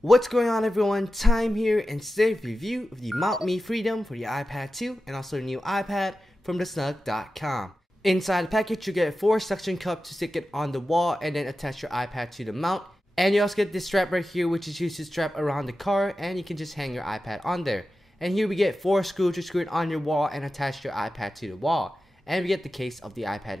What's going on everyone, Time here and today's review of the MountMe Freedom for the iPad 2 and also the new iPad from thesnugg.com. Inside the package you get 4 suction cups to stick it on the wall and then attach your iPad to the mount. And you also get this strap right here which is used to strap around the car and you can just hang your iPad on there. And here we get 4 screws to screw it on your wall and attach your iPad to the wall. And we get the case of the iPad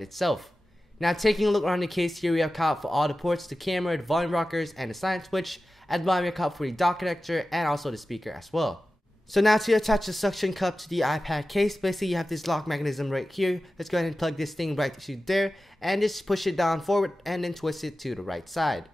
itself. Now taking a look around the case here we have cut for all the ports, the camera, the volume rockers, and the silent switch. At the bottom we have cut for the dock connector and also the speaker as well. So now to attach the suction cup to the iPad case, basically you have this lock mechanism right here. Let's go ahead and plug this thing right to there and just push it down forward and then twist it to the right side.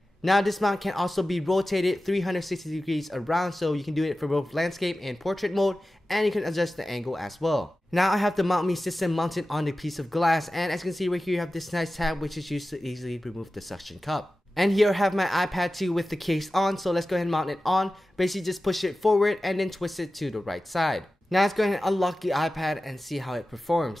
Now this mount can also be rotated 360 degrees around so you can do it for both landscape and portrait mode and you can adjust the angle as well. Now I have the MountMe system mounted on a piece of glass and as you can see right here you have this nice tab which is used to easily remove the suction cup. And here I have my iPad 2 with the case on so let's go ahead and mount it on. Basically just push it forward and then twist it to the right side. Now let's go ahead and unlock the iPad and see how it performs.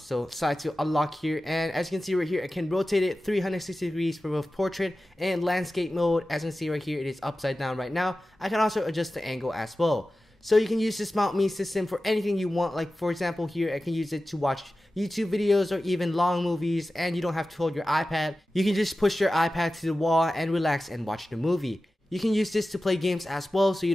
So slide to unlock here and as you can see right here I can rotate it 360 degrees for both portrait and landscape mode. As you can see right here it is upside down right now. I can also adjust the angle as well. So you can use this MountMe system for anything you want. Like for example here I can use it to watch YouTube videos or even long movies and you don't have to hold your iPad. You can just push your iPad to the wall and relax and watch the movie. You can use this to play games as well so you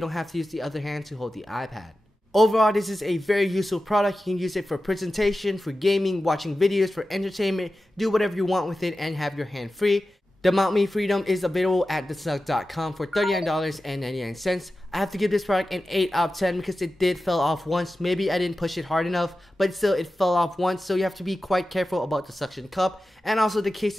don't have to use the other hand to hold the iPad. Overall, this is a very useful product. You can use it for presentation, for gaming, watching videos, for entertainment, do whatever you want with it and have your hand free. The MountMe Freedom is available at thesnugg.com for $39.99. I have to give this product an 8 out of 10 because it did fell off once. Maybe I didn't push it hard enough, but still it fell off once, so you have to be quite careful about the suction cup. And also the case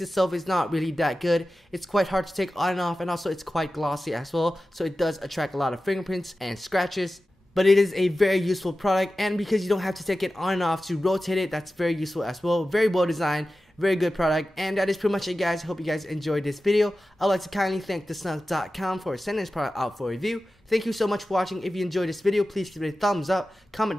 itself is not really that good. It's quite hard to take on and off, and also it's quite glossy as well, so it does attract a lot of fingerprints and scratches but it is a very useful product and because you don't have to take it on and off to rotate it that's very useful as well. Very well designed very good product and that is pretty much it guys. Hope you guys enjoyed this video. I'd like to kindly thank thesnugg.com for sending this product out for review. Thank you so much for watching. If you enjoyed this video please give it a thumbs up. Comment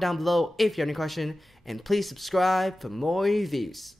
down below if you have any question and please subscribe for more reviews